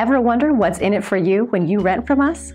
Ever wonder what's in it for you when you rent from us?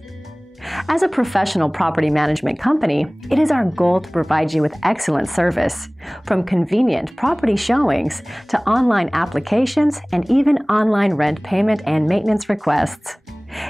As a professional property management company, it is our goal to provide you with excellent service, from convenient property showings to online applications and even online rent payment and maintenance requests.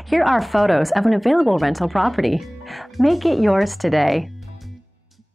Here are photos of an available rental property. Make it yours today.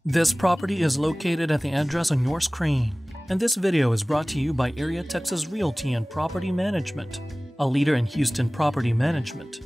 This property is located at the address on your screen, and this video is brought to you by Area Texas Realty and Property Management, a leader in Houston property management.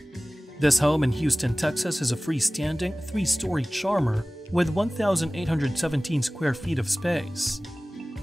This home in Houston, Texas is a freestanding, three story charmer with 1,817 square feet of space.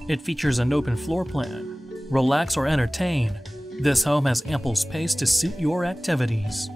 It features an open floor plan. Relax or entertain, this home has ample space to suit your activities.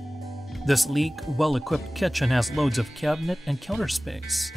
This sleek, well equipped kitchen has loads of cabinet and counter space.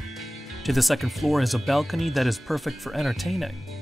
To the second floor is a balcony that is perfect for entertaining.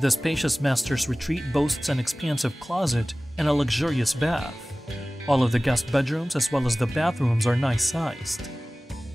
The spacious master's retreat boasts an expansive closet and a luxurious bath. All of the guest bedrooms as well as the bathrooms are nice sized.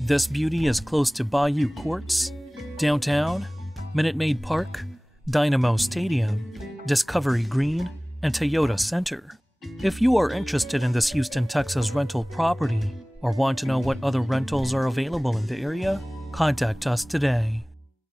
This beauty is close to Bayou Courts, downtown, Minute Maid Park, Dynamo Stadium, Discovery Green, and Toyota Center. If you are interested in this Houston, Texas rental property or want to know what other rentals are available in the area, contact us today.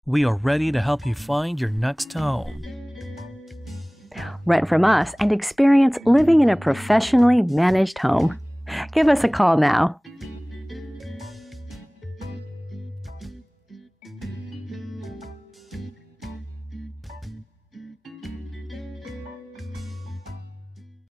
We are ready to help you find your next home. Rent from us and experience living in a professionally managed home. Give us a call now